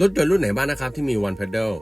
รถยนต์รุ่นไหนบ้างนะครับที่มี one pedal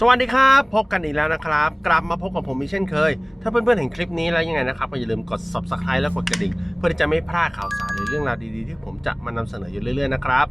สวัสดีครับ พบกันอีกแล้วนะครับ กลับมาพบกับผมอีกเช่นเคย ถ้าเพื่อนๆเห็นคลิปนี้แล้วยังไงนะครับก็อย่าลืมกด subscribe และกดกระดิ่ง เพื่อที่จะไม่พลาดข่าวสารหรือเรื่องราวดีๆ ที่ผมจะมานำเสนออยู่เรื่อยๆนะครับ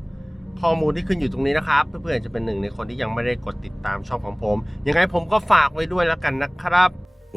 ข้อมูลที่ขึ้นอยู่ตรงนี้นะครับ เพื่อนๆจะเป็นหนึ่งในคนที่ยังไม่ได้กดติดตามช่องของผมยังไงผมก็ฝากไว้ด้วยแล้วกันนะครับ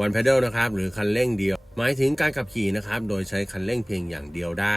one pedal นะครับหรือคันเร่งเดียว หมายถึงการขับขี่นะครับโดยใช้คันเร่งเพียงอย่างเดียวได้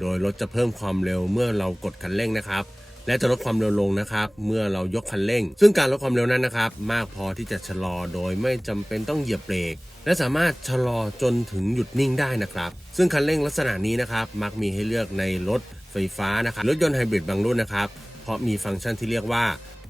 โดยรถจะเพิ่มความเร็วเมื่อเรากดคันเร่งนะครับ และจะลดความเร็วลงนะครับ เมื่อเรายกคันเร่ง ซึ่งการลดความเร็วนั้นนะครับ มากพอที่จะชะลอโดยไม่จำเป็นต้องเหยียบเบรกและสามารถชะลอจนถึงหยุดนิ่งได้นะครับ ซึ่งคันเร่งลักษณะนี้นะครับ มักมีให้เลือกในรถไฟฟ้านะครับ รถยนต์ไฮบริดบางรุ่นนะครับ เพราะมีฟังก์ชันที่เรียกว่า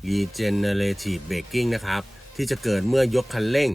regenerative braking นะครับ ที่จะเกิดเมื่อยกคันเร่ง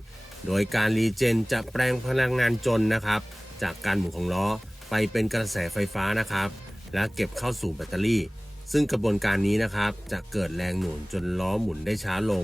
โดยการรีเจนจะแปลงพลังงานจนนะครับ จากการหมุนของล้อไปเป็นกระแสไฟฟ้านะครับ และเก็บเข้าสู่แบตเตอรี่ ซึ่งกระบวนการนี้นะครับจะเกิดแรงหนุนจนล้อหมุนได้ช้าลง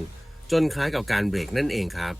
จนคล้ายกับการเบรกนั่นเองครับ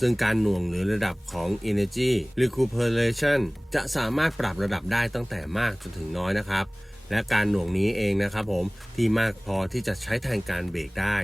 ซึ่งการหน่วงหรือระดับของ energy recuperation จะสามารถปรับระดับได้ตั้งแต่มากจนถึงน้อยนะครับ และการหน่วงนี้เองนะครับผมที่มากพอที่จะใช้แทนการเบรกได้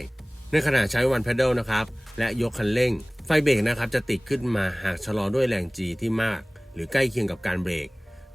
ในขณะใช้ one pedal นะครับและยกคันเร่ง ไฟเบรกนะครับจะติดขึ้นมาหากชะลอด้วยแรง G ที่มาก หรือใกล้เคียงกับการเบรก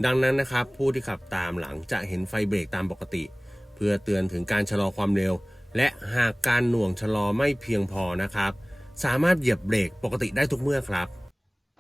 ดังนั้นนะครับผู้ที่ขับตามหลังจะเห็นไฟเบรกตามปกติ เพื่อเตือนถึงการชะลอความเร็ว และหากการหน่วงชะลอไม่เพียงพอนะครับ สามารถเหยียบเบรกปกติได้ทุกเมื่อครับ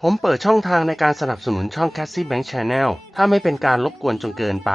ผมเปิดช่องทางในการสนับสนุนช่อง c a s s i e Bank Channel ถ้าไม่เป็นการรบกวนจนเกินไป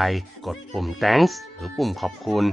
กดปุ่ม thanks หรือปุ่มขอบคุณ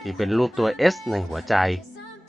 ที่เป็นรูปตัว S ในหัวใจ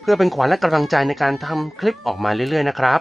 เพื่อเป็นขวัญและกำลังใจในการทำคลิปออกมาเรื่อยๆนะครับ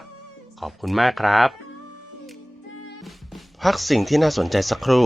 ขอบคุณมากครับ พักสิ่งที่น่าสนใจสักครู่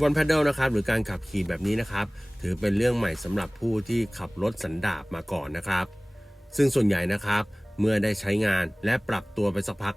วันแพดเดิลนะครับหรือการขับขี่แบบนี้นะครับ ถือเป็นเรื่องใหม่สำหรับผู้ที่ขับรถสันดาปมาก่อนนะครับ ซึ่งส่วนใหญ่นะครับ เมื่อได้ใช้งานและปรับตัวไปสักพัก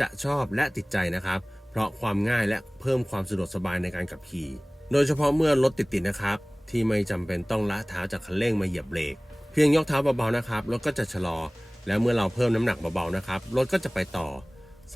จะชอบและติดใจนะครับ เพราะความง่ายและเพิ่มความสะดวกสบายในการขับขี่ โดยเฉพาะเมื่อรถติดๆนะครับ ที่ไม่จำเป็นต้องละเท้าจากคันเร่งมาเหยียบเบรกเพียงยกเท้าเบาๆนะครับรถก็จะชะลอ และเมื่อเราเพิ่มน้ำหนักเบาๆนะครับรถก็จะไปต่อ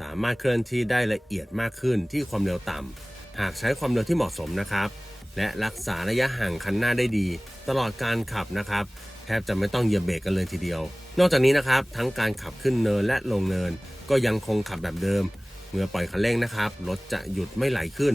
สามารถเคลื่อนที่ได้ละเอียดมากขึ้นที่ความเร็วต่ำ หากใช้ความเร็วที่เหมาะสมนะครับ และรักษาระยะห่างคันหน้าได้ดี ตลอดการขับนะครับ แทบจะไม่ต้องเหยียบเบรกกันเลยทีเดียว นอกจากนี้นะครับ ทั้งการขับขึ้นเนินและลงเนิน ก็ยังคงขับแบบเดิม เมื่อปล่อยคันเร่งนะครับรถจะหยุดไม่ไหลขึ้น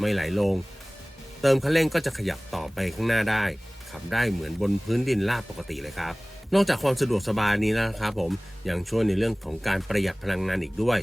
ไม่ไหลลง เติมคันเร่งก็จะขยับต่อไปข้างหน้าได้ ขับได้เหมือนบนพื้นดินราบปกติเลยครับนอกจากความสะดวกสบายนี้นะครับผมยังช่วยในเรื่องของการประหยัดพลังงานอีกด้วย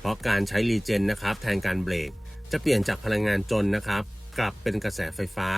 เพราะการใช้รีเจนนะครับแทนการเบรก จะเปลี่ยนจากพลังงานจนนะครับ กลับเป็นกระแสไฟฟ้า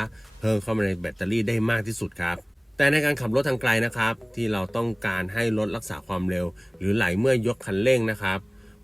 เพิ่มเข้ามาในแบตเตอรี่ได้มากที่สุดครับ แต่ในการขับรถทางไกลนะครับ ที่เราต้องการให้รถรักษาความเร็ว หรือไหลเมื่อยกคันเร่งนะครับ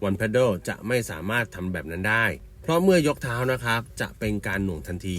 One Pedal จะไม่สามารถทำแบบนั้นได้ เพราะเมื่อยกเท้านะครับจะเป็นการหน่วงทันที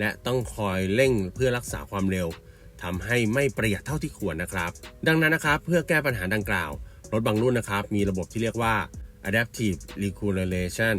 และต้องคอยเร่งเพื่อรักษาความเร็วทำให้ไม่ประหยัดเท่าที่ควรนะครับ ดังนั้นนะครับเพื่อแก้ปัญหาดังกล่าว รถบางรุ่นนะครับ มีระบบที่เรียกว่า adaptive regulation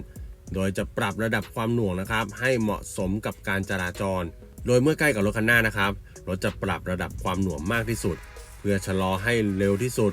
โดยจะปรับระดับความหน่วงนะครับ ให้เหมาะสมกับการจราจร โดยเมื่อใกล้กับรถคันหน้านะครับรถจะปรับระดับความหน่วงมากที่สุด เพื่อชะลอให้เร็วที่สุด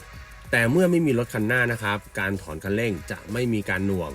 แต่เมื่อไม่มีรถคันหน้านะครับ การถอนคันเร่งจะไม่มีการหน่วง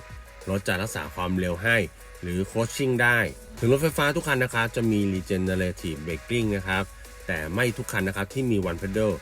รถจะรักษาความเร็วให้ หรือโคชชิ่งได้ ถึงรถไฟฟ้าทุกคันนะครับจะมี regenerative braking นะครับแต่ไม่ทุกคันนะครับที่มี one pedal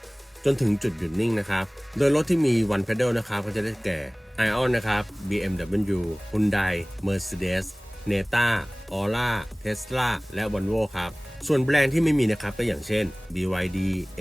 จนถึงจุดหยุดนิ่งนะครับ โดยรถที่มี one pedal นะครับก็จะได้แก่ Ion นะครับ BMW Hyundai Mercedes Neta Aura Tesla และ Volvo ครับส่วนแบรนด์ที่ไม่มีนะครับก็อย่างเช่น BYD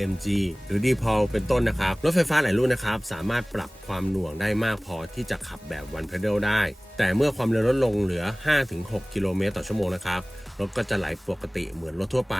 MG หรือ d p o l เป็นต้นนะครับ รถไฟฟ้าหลายรุ่นนะครับ สามารถปรับความหน่วงได้มากพอที่จะขับแบบ one pedal ได้ แต่เมื่อความเร็วลดลงเหลือ 5-6 กิโลเมตรต่อชั่วโมงนะครับ รถก็จะไหลปกติเหมือนรถทั่วไป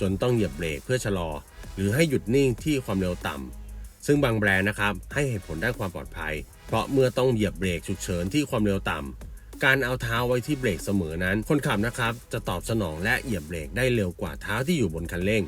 จนต้องเหยียบเบรกเพื่อชะลอ หรือให้หยุดนิ่งที่ความเร็วต่ำ ซึ่งบางแบรนด์นะครับให้เหตุผลด้านความปลอดภัย เพราะเมื่อต้องเหยียบเบรกฉุกเฉินที่ความเร็วต่ำการเอาเท้าไว้ที่เบรกเสมอนั้น คนขับนะครับจะตอบสนองและเหยียบเบรกได้เร็วกว่าเท้าที่อยู่บนคันเร่ง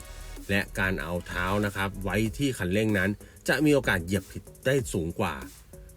และการเอาเท้านะครับไว้ที่คันเร่งนั้น จะมีโอกาสเหยียบผิดได้สูงกว่า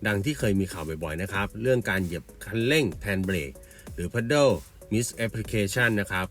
ดังที่เคยมีข่าวบ่อยๆนะครับเรื่องการเหยียบคันเร่งแทนเบรกหรือ pedal misapplication นะครับ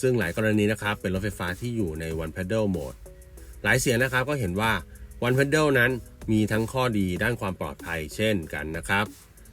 ซึ่งหลายกรณีนะครับเป็นรถไฟฟ้าที่อยู่ใน one pedal mode หลายเสียงนะครับก็เห็นว่า one pedal นั้นมีทั้งข้อดีด้านความปลอดภัยเช่นกันนะครับ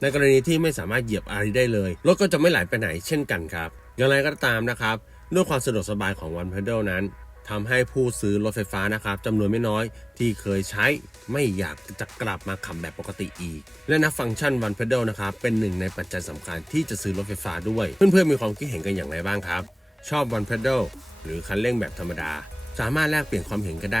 ในกรณีที่ไม่สามารถเหยียบอะไรได้เลย รถก็จะไม่ไหลไปไหนเช่นกันครับ อย่างไรก็ตามนะครับ ด้วยความสะดวกสบายของ one pedal นั้นทำให้ผู้ซื้อรถไฟฟ้านะครับจำนวนไม่น้อยที่เคยใช้ไม่อยากจะกลับมาขับแบบปกติอีก และนับฟังก์ชัน one pedal นะครับเป็นหนึ่งในปัจจัยสำคัญที่จะซื้อรถไฟฟ้าด้วย เพื่อนๆมีความคิดเห็นกันอย่างไรบ้างครับ ชอบ one pedal หรือคันเร่งแบบธรรมดา สามารถแลกเปลี่ยนความเห็นกันได้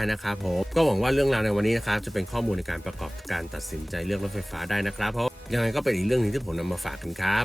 นะครับผมก็หวังว่าเรื่องราวในวันนี้นะครับจะเป็นข้อมูลในการประกอบการตัดสินใจเลือกรถไฟฟ้าได้นะครับเพราะยังไงก็เป็นอีกเรื่องหนึงที่ผมนำมาฝากกันครับ